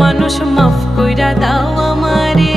মানুষ মাফ কইরা দাও আমারে।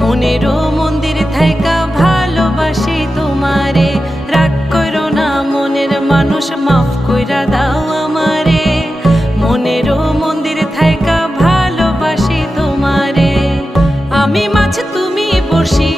মনেরও মন্দির থাইকা ভালোবাসি তোমারে। রাগ করো না, মনের মানুষ মাফ কইরা দাও আমারে। মনেরও মন্দির থাইকা ভালোবাসি তোমারে। আমি মাছ তুমি বসি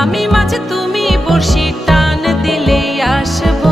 আমি মাছ তুমি বসি টান দিলে আসব।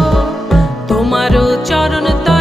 তোমারও চরণ তো